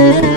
Mm-hmm.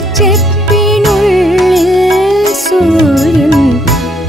ചെപ്പിനുള്ളിൽ സൂര്യൻ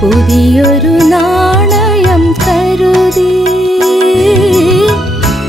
പുതിയൊരു നാണയം കരുതി.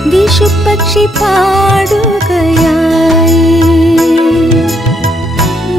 വിഷുപക്ഷി പാടുകയായി.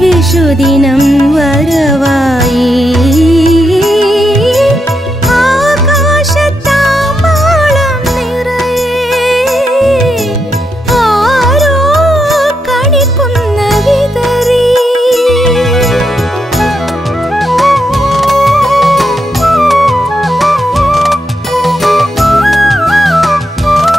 വിഷുദിനം വരവാ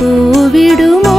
പൂവിടുമോ?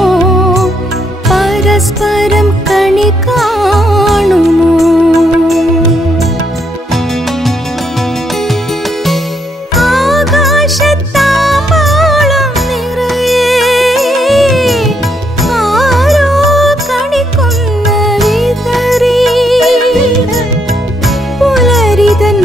പരസ്പരം കണി കാണുമോ?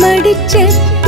മടിച്ചെത്തി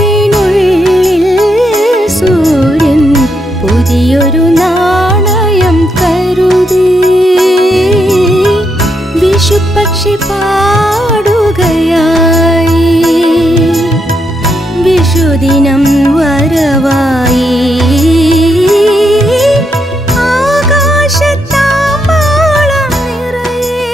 മറുദിനം വരവായി.